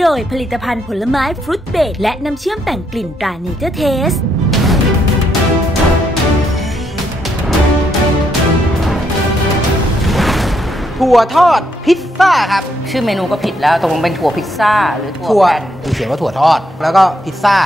โดยผลิตภัณฑ์ผลไม้ fruit blend และน้ำเชื่อมแต่งกลิ่นตรา Nature Tasteถั่วทอดพิซซ่าครับ ชื่อเมนูก็ผิดแล้วตกลงเป็นถั่วพิซซ่าหรือถั่วถั่วแผ่นคือเขียนว่าถั่วทอด แล้วก็พิซซ่า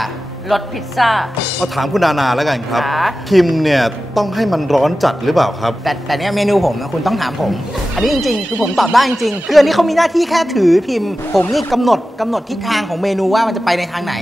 รสพิซซ่าเอาถามคุณนานาแล้วกันครับ ค่ะ พิมพ์เนี่ยต้องให้มันร้อนจัดหรือเปล่าครับ แต่แต่เนี้ยเมนูผมนะคุณต้องถามผม อันนี้จริงๆ คือผมตอบได้จริงๆคืออันนี้เขามีหน้าที่แค่ถือพิมพ์ ผมนี่กำหนดกำหนดทิศทางของเมนูว่ามันจะไปในทางไหน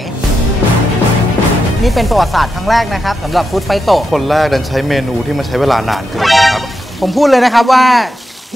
นี่เป็นประวัติศาสตร์ครั้งแรกนะครับสำหรับฟู้ดไฟโตะ คนแรกดันใช้เมนูที่มันใช้เวลานานเกินนะครับ ผมพูดเลยนะครับว่า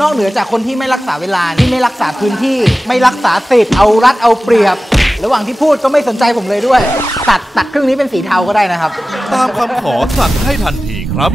นอกเหนือจากคนที่ไม่รักษาเวลาที่ไม่รักษาพื้นที่ ไม่รักษาสิทธิ์เอารัดเอาเปรียบ ระหว่างที่พูดก็ไม่สนใจผมเลยด้วย ตัดตัดครึ่งนี้เป็นสีเทาก็ได้นะครับ ตามคำขอสั่งให้ทันทีครับ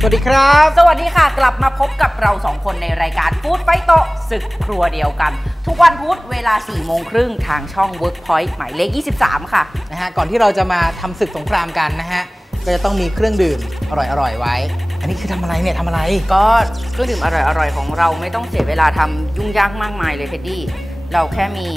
สวัสดีครับ สวัสดีค่ะ กลับมาพบกับเราสองคนในรายการฟู้ดไฟโตะศึกครัวเดียวกัน ทุกวันพุธเวลา4โมงครึ่งทางช่อง Workpoint หมายเลข 23 ค่ะ นะฮะก่อนที่เราจะมาทำศึกสงครามกันนะฮะก็จะต้องมีเครื่องดื่มอร่อยๆไว้ อันนี้คือทำอะไรเนี่ยทำอะไร ก็เครื่องดื่มอร่อยๆ ของเราไม่ต้องเสียเวลาทำยุ่งยากมากมายเลยเทดดี้ เราแค่มี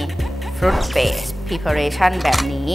fruit based preparation แบบนี้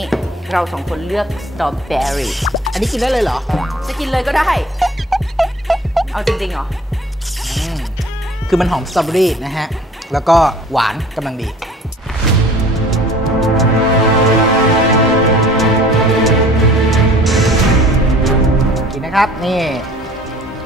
เราสองคนเลือก strawberry อันนี้กินได้เลยเหรอ จะกินเลยก็ได้ เอาจริงๆเหรอ คือมันหอมสตรอเบอรี่นะฮะ แล้วก็หวานกำลังดี กินนะครับนี่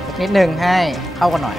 สักนิดหนึ่งให้เข้ากันหน่อย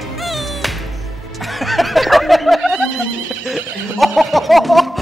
โอ้โห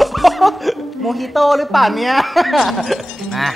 โมฮิโต้หรือเปล่าเนี่ยมา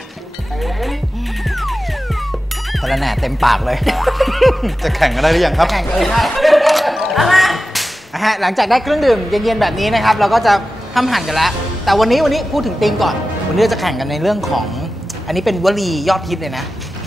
พลแหน่เต็มปากเลย จะแข่งกันได้หรือยังครับ แข่งเออใช่นะฮะหลังจากได้เครื่องดื่มเย็นๆแบบนี้นะครับ เราก็จะทำหั่นกันแล้ว แต่วันนี้วันนี้พูดถึงธีมก่อน วันนี้เราจะแข่งกันในเรื่องของ อันนี้เป็นวลียอดฮิตเลยนะ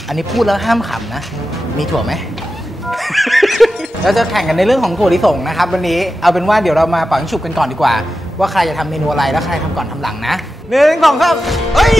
อันนี้พูดแล้วห้ามขำนะ มีถั่วไหมเราจะแข่งกันในเรื่องของถั่วลิสงนะครับ วันนี้เอาเป็นว่าเดี๋ยวเรามาเป่ายิงฉุบกันก่อนดีกว่า ว่าใครจะทำเมนูอะไรแล้วใครทำก่อนทำหลังนะหนึ่งสองสามเฮ้ย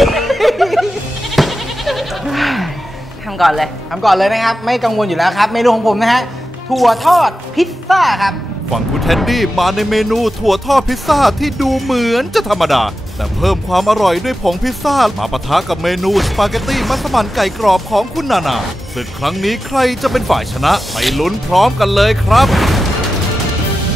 ทำก่อนเลยทำก่อนเลยนะครับ ไม่กังวลอยู่แล้วครับ เมนูของผมนะฮะถั่วทอดพิซซ่าครับฝั่งคุณเท็ดดี้มาในเมนูถั่วทอดพิซซ่าที่ดูเหมือนจะธรรมดา แต่เพิ่มความอร่อยด้วยผงพิซซ่า มาปะทะกับเมนูสปาเกตตี้มัสมั่นไก่กรอบของคุณนานาศึกครั้งนี้ใครจะเป็นฝ่ายชนะ ไปลุ้นพร้อมกันเลยครับ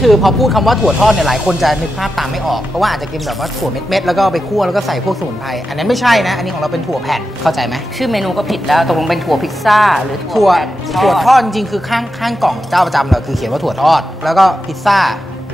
คือพอพูดคำว่าถั่วทอดเนี่ยหลายคนจะนึกภาพตามไม่ออกเพราะว่าอาจจะกินแบบว่าถั่วเม็ดๆแล้วก็เอาไปคั่วแล้วก็ใส่พวกสมุนไพรอันนั้นไม่ใช่นะ อันนี้ของเราเป็นถั่วแผ่นเข้าใจไหมชื่อเมนูก็ผิดแล้วตกลงเป็นถั่วพิซซ่าหรือถั่วแผ่นถั่วทอดจริงๆคือข้างข้างกล่องเจ้าประจำเราคือเขียนว่าถั่วทอด แล้วก็พิซซ่า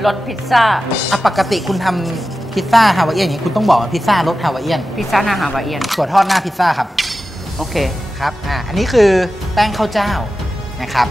รสพิซซ่าอะปกติคุณทำพิซซ่าฮาวายเอียนอย่างนี้คุณต้องบอกว่าพิซซ่ารสฮาวายเอียนพิซซ่าหน้าฮาวายเอียนถั่วทอดหน้าพิซซ่าครับโอเคครับอ่าอันนี้คือแป้งข้าวเจ้านะครับ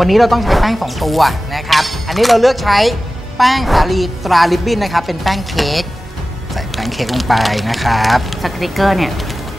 วันนี้เราต้องใช้แป้ง 2 ตัวนะครับ อันนี้เราเลือกใช้แป้งสาลีตราลิบบิ้นนะครับ เป็นแป้งเค้กใส่แป้งเค้กลงไปนะครับ สติกเกอร์เนี่ย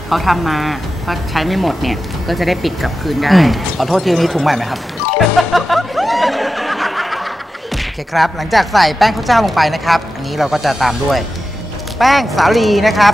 เขาทำมาเพราะใช้ไม่หมดเนี่ย ก็จะได้ปิดกลับคืนได้ขอโทษทีนี้ถุงใหม่ไหมครับ โอเคครับ หลังจากใส่แป้งข้าวเจ้าลงไปนะครับ อันนี้เราก็จะตามด้วย แป้งสาลีนะครับ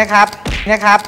นะครับ นะครับ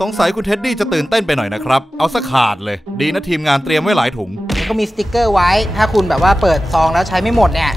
สงสัยคุณเท็ดดี้จะตื่นเต้นไปหน่อยนะครับ เอาซะขาดเลย ดีนะทีมงานเตรียมไว้หลายถุง ก็มีสติกเกอร์ไว้ ถ้าคุณแบบว่าเปิดซองแล้วใช้ไม่หมดเนี่ย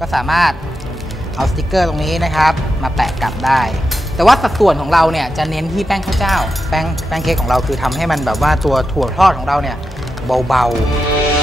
ก็สามารถเอาสติกเกอร์ตรงนี้นะครับ มาแปะกลับได้ แต่ว่าสัดส่วนของเราเนี่ยจะเน้นที่แป้งข้าวเจ้า แป้งแป้งเค้กของเราคือทำให้มันแบบว่าตัวถั่วทอดของเราเนี่ยเบาๆ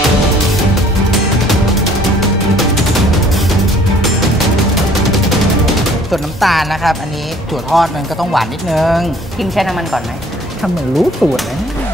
ส่วนน้ำตาลนะครับ อันนี้ถั่วทอดมันก็ต้องหวานนิดนึงพิมพ์แช่น้ำมันก่อนไหมทำเหมือนรู้สูตรนะเนี่ย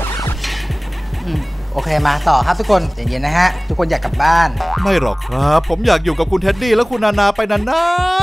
อืมโอเคมาต่อครับทุกคนใจเย็นๆนะฮะ ทุกคนอยากกลับบ้าน ไม่หรอกครับ ผมอยากอยู่กับคุณเท็ดดี้และคุณนานาไปนา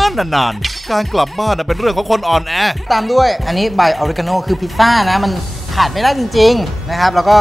นๆนานๆการกลับบ้านน่ะเป็นเรื่องของคนอ่อนแอตามด้วยอันนี้ใบออริกาโนคือพิซซ่านะ มันขาดไม่ได้จริง ๆนะครับ แล้วก็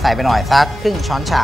ใส่ไปหน่อยสักครึ่งช้อนชา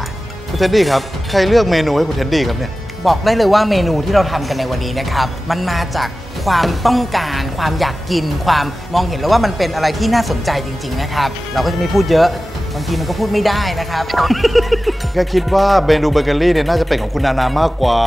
คุณเท็ดดี้ครับ ใครเลือกเมนูให้คุณเท็ดดี้ครับเนี่ย บอกได้เลยว่าเมนูที่เราทำกันในวันนี้นะครับ มันมาจาก ความต้องการ ความอยากกิน ความมองเห็นแล้วว่ามันเป็นอะไรที่น่าสนใจจริง ๆ นะครับ เราก็จะไม่พูดเยอะบางทีมันก็พูดไม่ได้นะครับ ก็คิดว่าเมนูเบเกอรี่เนี่ยน่าจะเป็นของคุณนานามากกว่า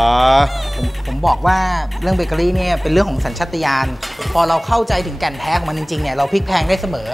ผมผมบอกว่าเรื่องเบเกอรี่เนี่ยเป็นเรื่องของสัญชาตญาณพอเราเข้าใจถึงแก่นแท้ของมันจริงๆเนี่ยเราพลิกแพลงได้เสมอ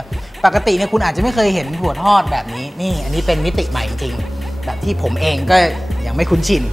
ปกติเนี่ยคุณอาจจะไม่เคยเห็นถั่วทอดแบบนี้นี่ อันนี้เป็นมิติใหม่จริงๆแบบที่ผมเองก็ยังไม่คุ้นชิน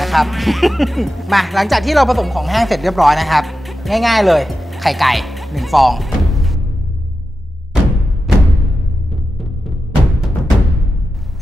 นะครับ มาหลังจากที่เราผสมของแห้งเสร็จเรียบร้อยนะครับ ง่าย ๆ เลย ไข่ไก่หนึ่งฟอง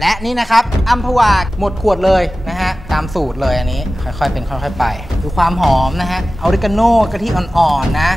และนี่นะครับอัมพวาหมดขวดเลยนะฮะ ตามสูตรเลยอันนี้ ค่อยๆ เป็นค่อยๆ ไป ดูความหอมนะฮะออริกาโน่กะทิอ่อนๆนะ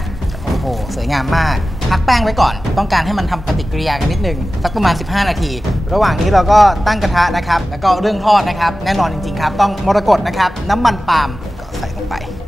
โอ้โห สวยงามมาก พักแป้งไว้ก่อน ต้องการให้มันทำปฏิกิริยากันนิดนึง สักประมาณ 15 นาที ระหว่างนี้เราก็ตั้งกระทะนะครับ แล้วก็เรื่องทอดนะครับ แน่นอนจริงๆครับ ต้องมรกตนะครับ น้ำมันปาล์ม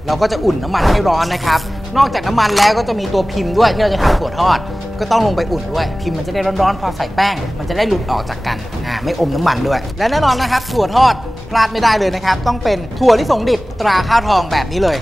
เราก็จะอุ่นน้ำมันให้ร้อนนะครับ นอกจากน้ำมันแล้วก็จะมีตัวพิมพ์ด้วยที่เราจะทำถั่วทอด ก็ต้องลงไปอุ่นด้วย พิมพ์มันจะได้ร้อนๆพอใส่แป้ง มันจะได้หลุดออกจากกันอ่าไม่อมน้ำมันด้วย และแน่นอนนะครับถั่วทอดพลาดไม่ได้เลยนะครับ ต้องเป็นถั่วลิสงดิบตราข้าวทองแบบนี้เลย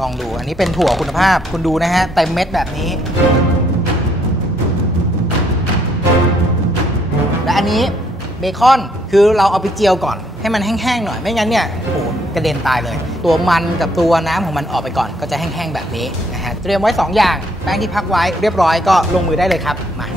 ลองดูอันนี้เป็นถั่วคุณภาพคุณดูนะฮะเต็มเม็ดแบบนี้ และอันนี้ บคอน คือเราเอาไปเจียวก่อน ให้มันแห้งๆหน่อยไม่งั้นเนี่ยโอ้โหกระเด็นตายเลย ตัวมันกับตัวน้ำของมันออกไปก่อน ก็จะแห้งๆแบบนี้นะฮะเตรียมไว้ 2 อย่างแป้งที่พักไว้เรียบร้อยก็ลงมือได้เลยครับมา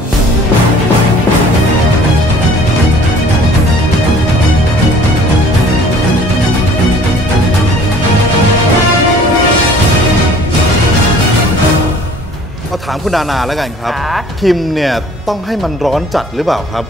เอาถามคุณนานาแล้วกันครับค่ะพิมพ์เนี่ยต้องให้มันร้อนจัดหรือเปล่าครับ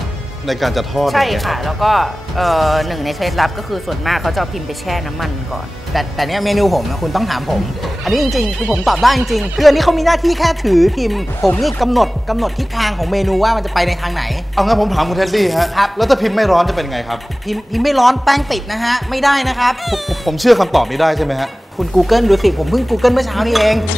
ในการจะทอดใช่อย่างเงี้ยค่ะ รับแล้วก็เอ่อหนึ่งในเคล็ดลับก็คือส่วนมากเขาจะเอาพิมพ์ไปแช่น้ำมันก่อน แต่แต่เนี้ยเมนูผมนะคุณต้องถามผม อันนี้จริงๆคือผมตอบได้จริงๆคืออันนี้เขามีหน้าที่แค่ถือพิมพ์ผมนี่กำหนดกำหนดทิศทางของเมนูว่ามันจะไปในทางไหน เอางั้นผมถามคุณเท็ดดี้ฮะครับ แล้วถ้าพิมพ์ไม่ร้อนจะเป็นไงครับ พิมพ์พิมพ์ไม่ร้อนแป้งติดนะฮะ ไม่ได้นะครับ ผมผมผมเชื่อคำตอบนี้ได้ใช่ไหมฮะ คุณ Google ดูสิ ผมเพิ่ง Google เมื่อเช้านี้เอง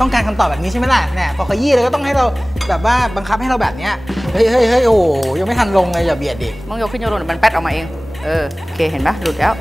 ต้องการคำตอบแบบนี้ใช่ไหมล่ะเนี่ยพอขยี้เลยก็ต้องให้เราแบบว่าบังคับให้เราแบบเนี้ยเฮ้ยเฮ้ยเฮ้ยโอ้โหยังไม่ทันลงเลยอย่าเบียดดิมึงยกขึ้นโยนลงเดี๋ยวมันแป๊ดออกมาเองเออโอเคเห็นปะหลุดแล้ว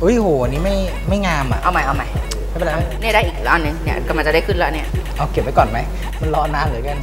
เฮ้ยโหอันนี้ไม่ไม่งามอะเอาใหม่เอาใหม่ไม่เป็นไรไม่เนี่ยได้อีกอันหนึงเนี่ยก็มันจะได้ขึ้นแล้วเนี่ยเอาเก็บไว้ก่อนไหมมันรอนานเหลือเกิน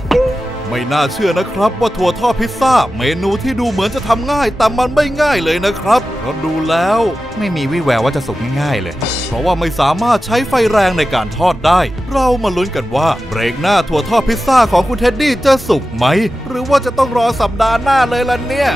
ไม่น่าเชื่อนะครับว่าถั่วทอดพิซซ่า เมนูที่ดูเหมือนจะทำง่าย แต่มันไม่ง่ายเลยนะครับเพราะดูแล้ว ไม่มีวี่แววว่าจะสุกง่ายๆเลย เพราะว่าไม่สามารถใช้ไฟแรงในการทอดได้ เรามาลุ้นกันว่าเบรกหน้าถั่วทอดพิซซ่าของคุณเท็ดดี้จะสุกไหม หรือว่าจะต้องรอสัปดาห์หน้าเลยล่ะเนี่ย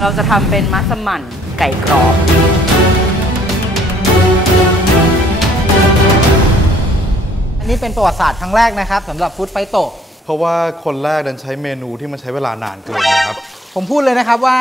เราจะทำเป็นมัสมั่นไก่กรอบ นนี้เป็นประวัติศาสตร์ครั้งแรกนะครับสำหรับฟู้ดไฟโตะเพราะว่าคนแรกดันใช้เมนูที่มันใช้เวลานานเกินนะครับ ผมพูดเลยนะครับว่า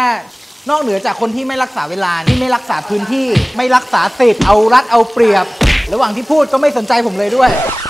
นอกเหนือจากคนที่ไม่รักษาเวลาที่ไม่รักษาพื้นที่ ไม่รักษาสิทธิ์เอารัดเอาเปรียบ ระหว่างที่พูดก็ไม่สนใจผมเลยด้วย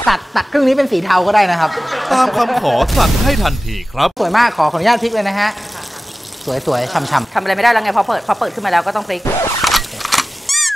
ตัดตัดครึ่งนี้เป็นสีเทาก็ได้นะครับ ตามคำขอสั่งให้ทันทีครับ สวยมากขอขออนุญาตพลิกเลยนะฮะ สวยสวยๆช่ำทำอะไรไม่ได้แล้วไงพอเปิดพอเปิดขึ้นมาแล้วก็ต้องพลิก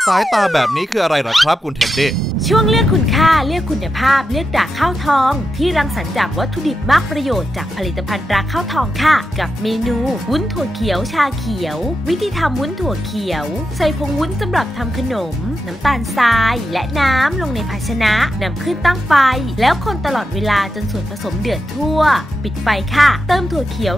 สายตาแบบนี้คืออะไรล่ะครับคุณเท็ดดี้ ช่วงเลือกคุณค่าเลือกคุณภาพ เลือกดาข้าวทอง ที่รังสรรค์จากวัตถุดิบมากประโยชน์จากผลิตภัณฑ์ราข้าวทองค่ะ กับเมนูวุ้นถั่วเขียวชาเขียว วิธีทำวุ้นถั่วเขียว ใส่ผงวุ้นสำหรับทำขนม น้ำตาลทราย และน้ำลงในภาชนะนำขึ้นตั้งไฟ แล้วคนตลอดเวลาจนส่วนผสมเดือดทั่ว ปิดไฟค่ะ เติมถั่วเขียว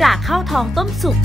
ตราข้าวทองต้มสุก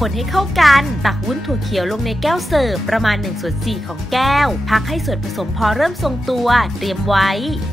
คนให้เข้ากัน ตักวุ้นถั่วเขียวลงในแก้วเสิร์ฟประมาณ1ส่วน4ของแก้ว พักให้ส่วนผสมพอเริ่มทรงตัว เตรียมไว้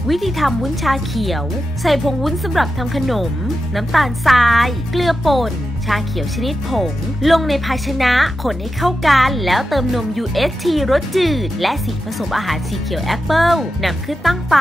วิธีทำวุ้นชาเขียว ใส่ผงวุ้นสำหรับทำขนม น้ำตาลทราย เกลือป่นชาเขียวชนิดผง ลงในภาชนะคนให้เข้ากัน แล้วเติมนม UST รสจืด และสีผสมอาหารสีเขียวแอปเปิลนำขึ้นตั้งไฟ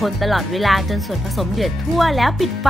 คนตลอดเวลาจนส่วนผสมเดือดทั่วแล้วปิดไฟ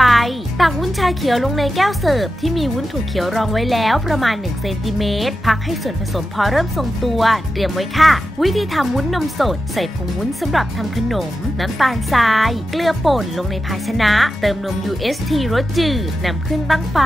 ตักวุ้นชาเขียวลงในแก้วเสิร์ฟที่มีวุ้นถั่วเขียวรองไว้แล้วประมาณ1เซนติเมตรพักให้ส่วนผสมพอเริ่มทรงตัว เตรียมไว้ค่ะ วิธีทำวุ้นนมสด ใส่ผงวุ้นสำหรับทำขนม น้ำตาลทราย เกลือป่นลงในภาชนะ เติมนม UST รสจืดนำขึ้นตั้งไฟ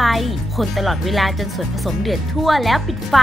คนตตลอดเวลาจนส่วนผสมเดือดทั่วแล้วปิดไฟ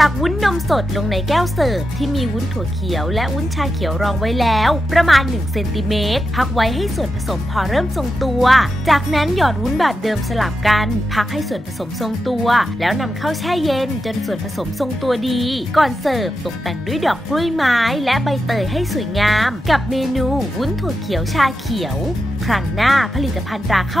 ตักวุ้นนมสดลงในแก้วเสิร์ฟที่มีวุ้นถั่วเขียวและวุ้นชาเขียวรองไว้แล้ว ประมาณ1เซนติเมตรพักไว้ให้ส่วนผสมพอเริ่มทรงตัว จากนั้นหยอดวุ้นแบบเดิมสลับกัน พักให้ส่วนผสมทรงตัว แล้วนำเข้าแช่เย็นจนส่วนผสมทรงตัวดี ก่อนเสิร์ฟตกแต่งด้วยดอกกล้วยไม้ และใบเตยให้สวยงาม กับเมนูวุ้นถั่วเขียวชาเขียวครั้งหน้าผลิตภัณฑ์ตราข้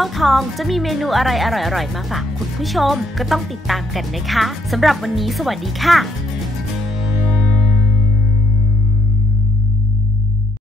าวทอง จะมีเมนูอะไรอร่อยๆ มาฝากคุณผู้ชม ก็ต้องติดตามกันนะคะสำหรับวันนี้สวัสดีค่ะ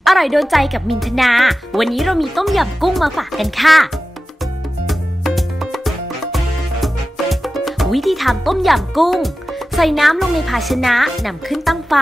อร่อยโดนใจกับมินทนา วันนี้เรามีต้มยำกุ้งมาฝากกันค่ะ วิธีทำต้มยำกุ้ง ใส่น้ำลงในภาชนะนำขึ้นตั้งไฟ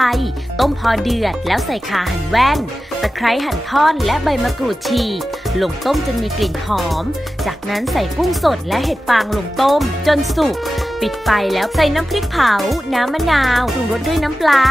ต้มพอเดือดแล้วใส่ขาหั่นแว่น ตะไคร้หั่นท่อนและใบมะกรูดฉีกลงต้มจนมีกลิ่นหอม จากนั้นใส่กุ้งสดและเห็ดฟางลงต้ม จนสุก ปิดไฟแล้วใส่น้ำพริกเผา น้ำมะนาวปรุงรสด้วยน้ำปลา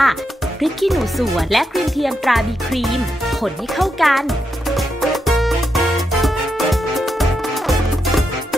พริกขี้หนูสวนและกรีมเทียมตราบีครีมคนให้เข้ากัน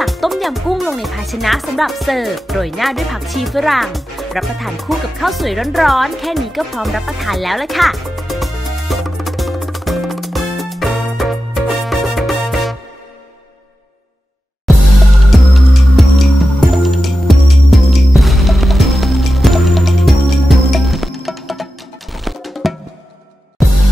ตักต้มยำกุ้งลงในภาชนะสำหรับเสิร์ฟโรยหน้าด้วยผักชีฝรั่ง รับประทานคู่กับข้าวสวยร้อนๆ แค่นี้ก็พร้อมรับประทานแล้วละค่ะ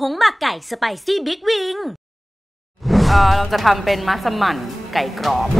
ผงหมักไก่สไปซี่บิ๊กวิงเอ่อเราจะทำเป็นมัสมั่นไก่กรอบ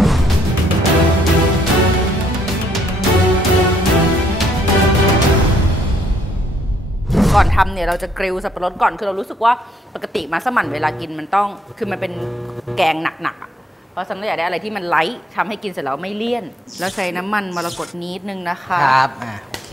ก่อนทำเนี่ยเราจะกริลสับปะรดก่อนคือเรารู้สึกว่าปกติมัสมั่นเวลากินมันต้อง คือมันเป็นแกงหนักๆอะเพราะฉะนันเราอยากได้อะไรที่มันไลท์ทำให้กินเสร็จแล้วไม่เลี่ยน แล้วใช้น้ำมันมรกตนิดนึงนะคะครับอ่าโอเค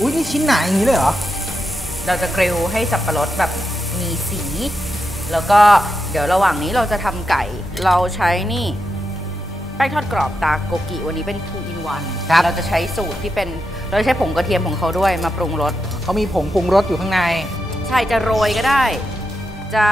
อุ้ยนี่ชิ้นหนาอย่างนี้เลยเหรอ เราจะ grill ให้สับปะรดแบบมีสี แล้วก็เดี๋ยวระหว่างนี้เราจะทำไก่ เราใช้นี่แป้งทอดกรอบตราโกกิวันนี้เป็น 2 in 1ครับเราจะใช้สูตรที่เป็นเราใช้ผงกระเทียมของเขาด้วยมาปรุงรสเขามีผงปรุงรสอยู่ข้างใน ใช่จะโรยก็ได้ จะ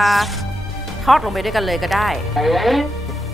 ทอดลงไปด้วยกันเลยก็ได้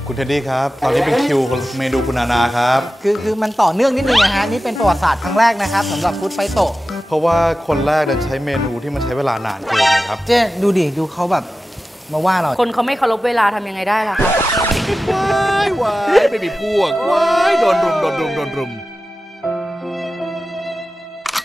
คุณเท็ดดี้ครับ ตอนนี้เป็นคิวเมนูคุณนานาครับ คือคือมันต่อเนื่องนิดนึงนะฮะ นี่เป็นประวัติศาสตร์ครั้งแรกนะครับสำหรับฟู้ดไฟโตะเพราะว่าคนแรกเนี่ยใช้เมนูที่มันใช้เวลานานเกินนะครับ เจ๊ดูดิ ดูเขาแบบมาว่าเรา คนเขาไม่เคารพเวลาทำยังไงได้ล่ะคะว้ายวายไม่มีพวกว้ายโดนรุมโดนรุมโดนรุม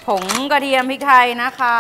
ผงกระเทียมพริกไทยนะคะ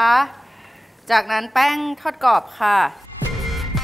จากนั้นแป้งทอดกรอบค่ะ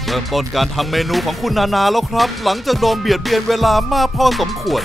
เริ่มต้นการทำเมนูของคุณนานาแล้วครับ หลังจากโดนเบียดเบียนเวลามากพอสมควร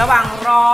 ระหว่างรอ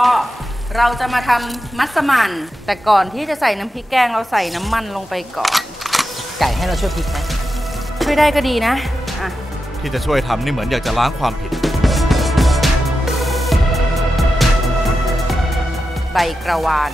เราจะมาทำมัสมั่น แต่ก่อนที่จะใส่น้ำพริกแกงเราใส่น้ำมันลงไปก่อน ไก่ให้เราช่วยพลิกไหมช่วยได้ก็ดีนะอะที่จะช่วยทำนี่เหมือนอยากจะล้างความผิด ใบกระวาน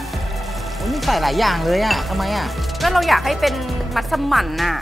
โอ้ยนี่ใส่หลายอย่างเลยอะทำไมอะก็เราอยากให้เป็นมัสมั่นน่ะ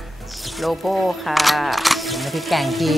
โลโก้ค่ะเป็นน้ำพริกแกงที่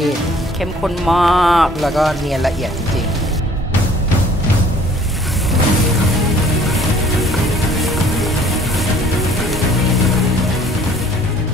เข้มข้นมาก แล้วก็เนียนละเอียดจริง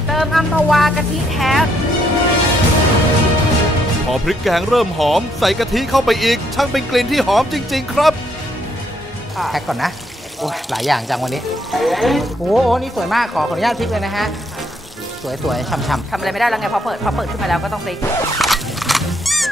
เติมอัมพวากะทิแท้พอพริกแกงเริ่มหอม ใส่กะทิเข้าไปอีก ช่างเป็นกลิ่นที่หอมจริง ๆ ครับๆแพ็คก่อนนะ โอ้ยหลายอย่างจังวันนี้ โอ้โหนี่สวยมากขอขออนุญาตพลิกเลยนะฮะ สวยๆช่ำทำอะไรไม่ได้แล้วไงพอเปิดพอเปิดขึ้นมาแล้วก็ต้องไป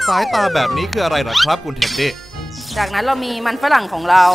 สายตาแบบนี้คืออะไรเหรอครับคุณเท็ดดี้จากนั้นเรามีมันฝรั่งของเรา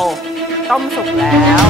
ต้มสุกแล้ว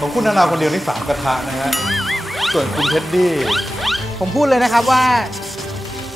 ของคุณนานาคนเดียวนี่สามกระทะนะฮะส่วนคุณเท็ดดี้ๆผมพูดเลยนะครับว่า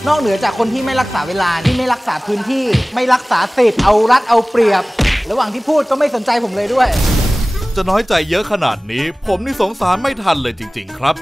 นอกเหนือจากคนที่ไม่รักษาเวลาที่ไม่รักษาพื้นที่ ไม่รักษาสิทธิ์เอารัดเอาเปรียบ ระหว่างที่พูดก็ไม่สนใจผมเลยด้วย จะน้อยใจเยอะขนาดนี้ ผมนี่สงสารไม่ทันเลยจริง ๆ ครับ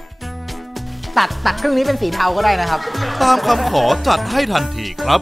ตัดตัดครึ่งนี้เป็นสีเทาก็ได้นะครับ ตามคำขอจัดให้ทันทีครับ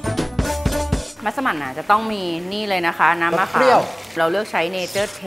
มัสมั่นน่ะจะต้องมีนี่เลยนะคะ น้ำมะขามเปรี้ยวเราเลือกใช้ Nature Taste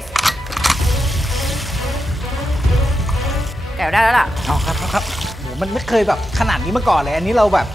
สแก้วได้แล้วล่ะ อ๋อครับครับครับโหมันไม่เคยแบบขนาดนี้มาก่อนเลย อันนี้เราแบบ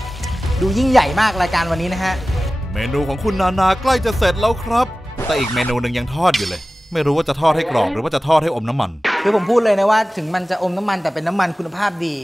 ดูยิ่งใหญ่มากรายการวันนี้นะฮะ เมนูของคุณนานาใกล้จะเสร็จแล้วครับ แต่อีกเมนูหนึ่งยังทอดอยู่เลย ไม่รู้ว่าจะทอดให้กรอบหรือว่าจะทอดให้อมน้ำมัน คือผมพูดเลยนะว่าถึงมันจะอมน้ำมันแต่เป็นน้ำมันคุณภาพดี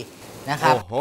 นะครับโอ้โห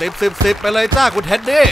สิบสิบสิบไปเลยจ้าคุณเท็ดดี้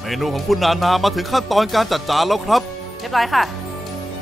เมนูของคุณนานามาถึงขั้นตอนการจัดจานแล้วครับ เรียบร้อยค่ะ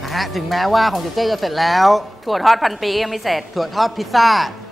นะฮะถึงแม้ว่าของเจเจจะเสร็จแล้ว ถั่วทอดพันปีก็ยังไม่เสร็จ ถั่วทอดพิซซ่า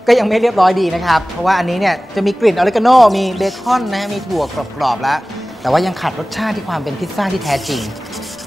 ก็ยังไม่เรียบร้อยดีนะครับ เพราะว่าอันนี้เนี่ยจะมีกลิ่นออริกาโนมีเบคอนนะฮะมีถั่วกรอบๆแล้ว แต่ว่ายังขาดรสชาติที่ความเป็นพิซซ่าที่แท้จริง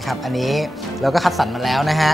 ครับอันนี้เราก็คัดสรรมาแล้วนะฮะ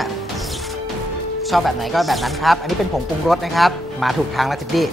ชอบแบบไหนก็แบบนั้นครับ อันนี้เป็นผงปรุงรสนะครับ มาถูกทางแล้วเท็ดดี้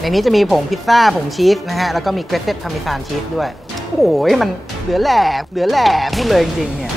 ในนี้จะมีผงพิซซ่าผงชีสนะฮะ แล้วก็มี grated parmesan cheese ด้วย โอ้โหมันเหลือแหล่เหลือแหล่พูดเลยจริงๆเนี่ย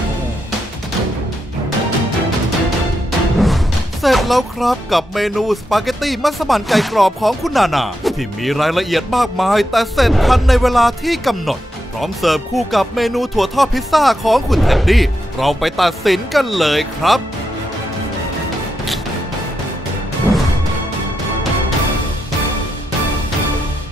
เสร็จแล้วครับกับเมนูสปาเกตตี้มัสมั่นไก่กรอบของคุณนานา ที่มีรายละเอียดมากมาย แต่เสร็จทันในเวลาที่กำหนด พร้อมเสิร์ฟคู่กับเมนูถั่วทอดพิซซ่าของคุณเท็ดดี้เราไปตัดสินกันเลยครับ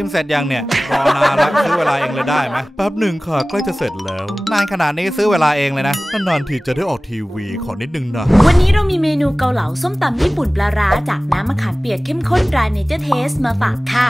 ชิมเสร็จยังเนี่ยรอนานแล้วซื้อเวลาเองเลยได้ไหมแป๊บหนึ่งค่ะใกล้จะเสร็จแล้วนานขนาดนี้ซื้อเวลาเองเลยนะนานๆทีจะได้ออกทีวีขอนิดนึงนะวันนี้เรามีเมนูเกาเหลาส้มตำญี่ปุ่นปลาร้าจากน้ำมะขามเปียกเข้มข้นราเนเจอร์เทสมาฝากค่ะ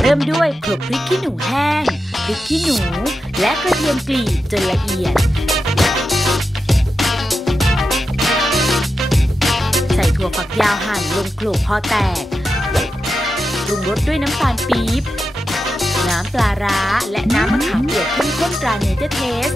เริ่มด้วยคลุกพริกขี้หนูแห้งพริกขี้หนู และกระเทียมกลีบจนละเอียดใส่ถั่วฝักยาวหั่นลงโขลกพอแตก ปรุงรสด้วยน้ำตาลปี๊บ น้ำปลาร้า และน้ำมะขามเปียกเข้มข้นตรา Nature Taste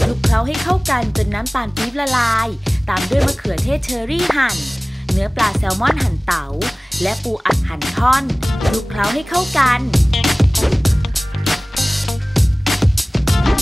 คลุกเคล้าให้เข้ากันจนน้ำตาลปี๊บละลาย ตามด้วยมะเขือเทศเชอรี่หั่น เนื้อปลาแซลมอนหั่นเต๋า และปูอัดหั่นท่อนคลุกเคล้าให้เข้ากัน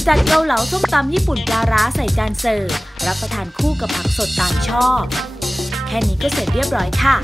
จัดเกาเหลาส้มตำญี่ปุ่นปลาร้าใส่จานเสิร์ฟรับประทานคู่กับผักสดตามชอบ ค่นี้ก็เสร็จเรียบร้อยค่ะ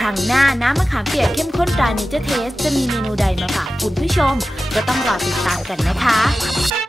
ครั้งหน้าน้ำมะขามเปียกเข้มข้นตราเนเจอร์เทส จะมีเมนูใดมาฝากคุณผู้ชม ก็ต้องรอติดตามกันนะคะ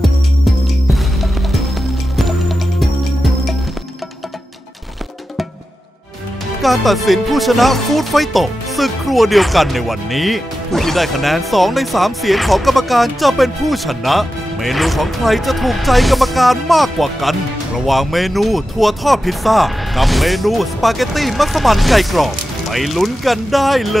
การตัดสินผู้ชนะฟู้ดไฟตกศึกครัวเดียวกันในวันนี้ ผู้ที่ได้คะแนน 2 ใน 3 เสียงของกรรมการจะเป็นผู้ชนะ เมนูของใครจะถูกใจกรรมการมากกว่ากัน ระหว่างเมนูถั่วทอดพิซซ่า กับเมนูสปาเกตตี้มัสมั่นไก่กรอบไปลุ้นกันได้เล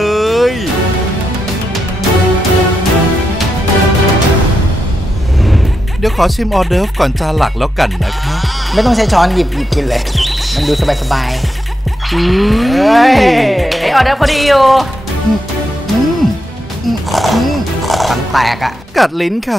ยเดี๋ยวขอชิมออเดิร์ฟก่อนจานหลักแล้วกันนะคะ ไม่ต้องใช้ช้อนหยิบหยิบกินเลย มันดูสบายๆเฮ้ย เอ้ยออเดอร์พอดีอยู่สันแตกอะกัดลิ้นค่ะ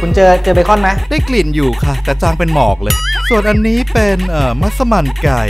คุณเจอเจอเบคอนไหมได้กลิ่นอยู่ค่ะ แต่จางเป็นหมอกเลย ส่วนอันนี้เป็นเอ่อมัสมั่นไก่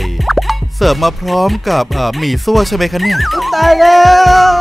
เสิร์ฟมาพร้อมกับเอ่อหมี่ซั่วใช่ไหมคะเนี่ยตายแล้ว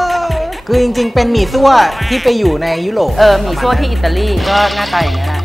คือจริง ๆ เป็นหมี่ซั่วที่ไปอยู่ในยุโรปเออหมี่ซั่วที่อิตาลีก็หน้าตาอย่างนี้ยแหละ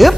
ยึบ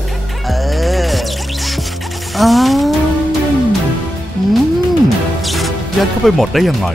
ยัดเข้าไปหมดได้ยังไง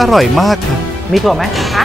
อร่อยมากค่ะ มีถั่วไหมฮะ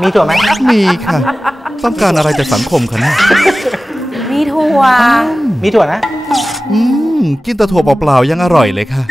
มีถั่วไหมมีค่ะ ต้องการอะไรจากสังคมคะเนี่ยมีถั่ว มีถั่วนะ อืม กินแต่ถั่วเปล่าๆยังอร่อยเลยค่ะ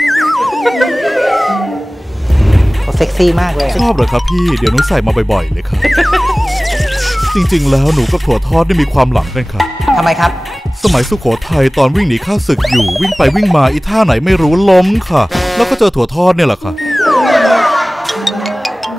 เขาเซ็กซี่มากเลยอะชอบเหรอครับพี่ เดี๋ยวหนูใส่มาบ่อยๆเลยครับ จริงๆ แล้วหนูกับถั่วทอดได้มีความหลังกันค่ะทำไมครับ สมัยสุโขทัยตอนวิ่งหนีข้าศึกอยู่วิ่งไปวิ่งมาอีท่าไหนไม่รู้ล้มค่ะ แล้วก็เจอถั่วทอดเนี่ยแหละค่ะ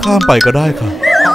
ข้ามไปก็ได้ค่ะ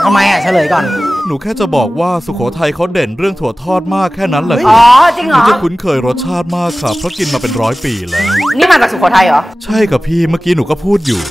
ทำไมอะเฉลยก่อน หนูแค่จะบอกว่าสุโขทัยเขาเด่นเรื่องถั่วทอดมากแค่นั้นแหละอ๋ค่ะอจริงหเหรนูอจะคุ้นเคยรสชาติมากค่ะ เพราะกินมาเป็นร้อยปีแล้ว นี่มาจากสุโขทัยเหรอ ใช่กับพี่เมื่อกี้หนูก็พูดอยู่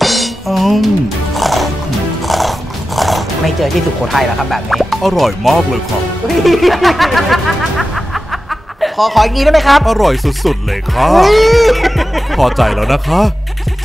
อืมไม่เจอที่สุโขทัยแล้วครับแบบนี้ อร่อยมากเลยครับ ขอขออีกทีได้ไหมครับ อร่อยสุดๆเลยค่ะพอใจแล้วนะคะ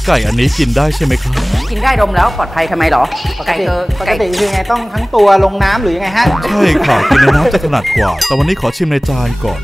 ไก่อันนี้กินได้ใช่ไหมคะกินได้ดมแล้วปลอดภัยทำไมเหรอปกไก่ติเธอปกไก่ติคือไงต้องทั้งตัวลงน้ำหรือยังไงฮะ ใช่ค่ะ กินในน้ำจะถนัดกว่า แต่วันนี้ขอชิมในจานก่อน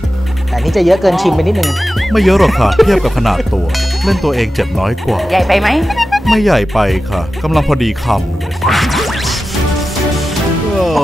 แต่นี่จะเยอะเกินชิมไปนิดนึง ไม่เยอะหรอกค่ะ เทียบกับขนาดตัว เล่นตัวเองเจ็บน้อยกว่า ใหญ่ไปไหม ไม่ใหญ่ไปค่ะกำลังพอดีคำเลยโอ้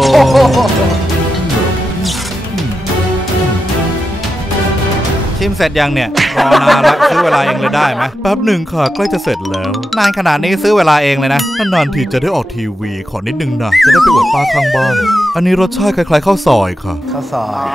ชิมเสร็จยังเนี่ยรอนานละซื้อเวลาเองเลยได้ไหมแป๊บหนึ่งค่ะใกล้จะเสร็จแล้วนานขนาดนี้ซื้อเวลาเองเลยนะนานๆทีจะได้ออกทีวีขอนิดนึงนะจะได้ไปอวดป้าข้างบ้าน อันนี้รสชาติคล้ายๆข้าวซอยค่ะข้าวซอย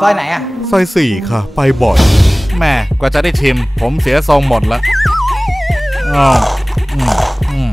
ซอยไหนอะซอยสี่ค่ะ ไปบ่อยแม่กว่าจะได้ชิม ผมเสียทรงหมดละอ้าวอืมอืม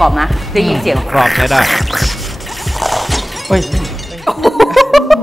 กรอบนะได้ยินเสียงกรอบใช้ได้เฮ้ย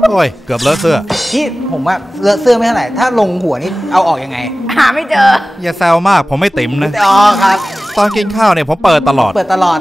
โอ้ยเกือบเลอะเสื้อ ที่ผมว่าเลอะเสื้อไม่เท่าไหร่ถ้าลงหัวนี่เอาออกยังไง หาไม่เจอ อย่าแซวมากผมไม่ติ๋มนะ อ๋อครับ ตอนกินข้าวเนี่ยผมเปิดตลอด เปิดตลอด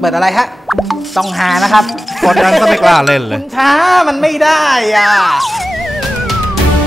เปิดอะไรฮะ ต้องหานะครับคนนั้นก็ไม่กล้าเล่นเลยคุณช้ามันไม่ได้อะ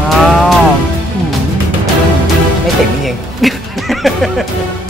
อ้าวอืมไม่เต็มจริง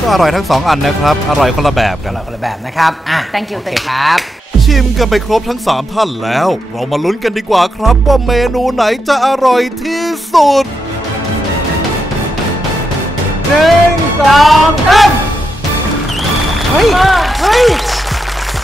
ก็อร่อยทั้งสองอันนะครับ อร่อยคนละแบบกันๆเราคนละแบบนะครับอะ Thank you โอเค thank you ครับ ชิมกันไปครบทั้ง 3 ท่านแล้ว เรามาลุ้นกันดีกว่าครับว่าเมนูไหนจะอร่อยที่สุดหนึ่งสองสามเฮ้ย เฮ้ย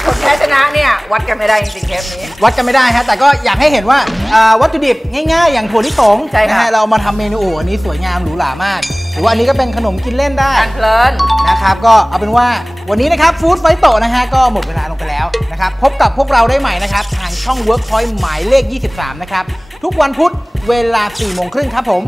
คนแพ้ชนะเนี่ย วัดกันไม่ได้จริงๆเทปนี้ วัดกันไม่ได้ฮะ แต่ก็อยากให้เห็นว่าอ่าวัตถุดิบง่ายๆ อย่างถั่วลิสงใช่ค่ะนะฮะเราเอามาทำเมนูโอ้โหอันนี้สวยงามหรูหรามาก หรือว่าอันนี้ก็เป็นขนมกินเล่นได้ทานเพลิน นะครับ ก็เอาเป็นว่าวันนี้นะครับฟู้ดไฟโตนะฮะก็หมดเวลาลงไปแล้วนะครับ พบกับพวกเราได้ใหม่นะครับ ทางช่อง Workpoint หมายเลข 23 นะครับ ทุกวันพุธเวลา4โมงครึ่งครับผม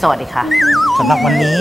สวัสดีค่ะ สำหรับวันนี้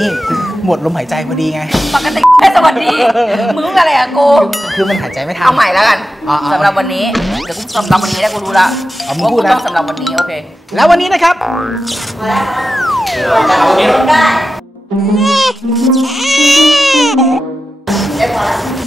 หมดลมหายใจพอดีไง ปกติแค่สวัสดี มึงอะไรอะกูคือมันหายใจไม่ทัน เอาใหม่แล้วกันอ่าๆสำหรับวันนี้ เดี๋ยวกูสำหรับวันนี้ได้กูรู้ละเอามึงว่าพูกูดนะต้องสำหรับวันนี้ โอเค แล้ววันนี้นะครับ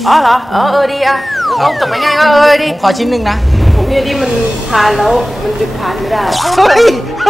อ๋อเหรอ เออเออดีอะเอาจบง่ายๆก็เออดีผมขอชิ้นหนึ่งนะผมเนี่ยที่มันทานแล้วมันหยุดทานไม่ได้ เฮ้ย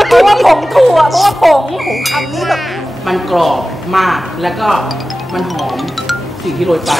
เพราะว่าผงถั่วเพราะว่าผงคำนี้แบบ มันกรอบมาก แล้วก็มันหอมสิ่งที่โรยไป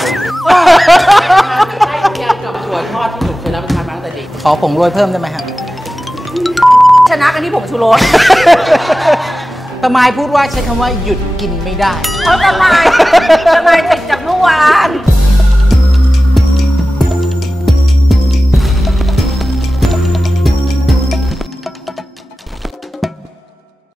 ให้เคียงกับถั่วทอดที่ผมเคยรับประทานมาตั้งแต่เด็ก ขอผงโรยเพิ่มได้ไหมครับชนะกันที่ผงชูรสตะมายพูดว่าใช้คำว่าหยุดกินไม่ได้ เพราะทำไมทำไมจะ